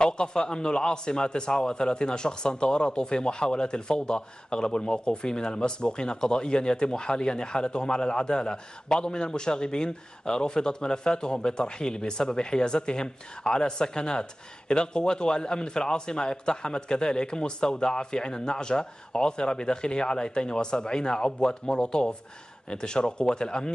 أوقف أمن العاصمة 39 شخصا تورطوا في محاولات الفوضى. أغلب الموقوفين من المسبوقين قضائيا يتم حاليا إحالتهم على العدالة. بعض من المشاغبين رفضت ملفاتهم بالترحيل بسبب حيازتهم على السكنات. إذا قوات الأمن في العاصمة اقتحمت كذلك مستودع في عين النعجة عثر بداخله على 72 عبوة مولوتوف. انتشار قوة الأمن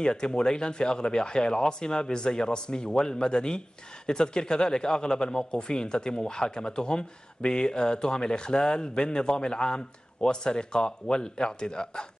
يتم ليلا في أغلب أحياء العاصمة بالزي الرسمي والمدني. لتذكير كذلك أغلب الموقوفين تتم محاكمتهم بتهم الإخلال بالنظام العام والسرقة والإعتداء.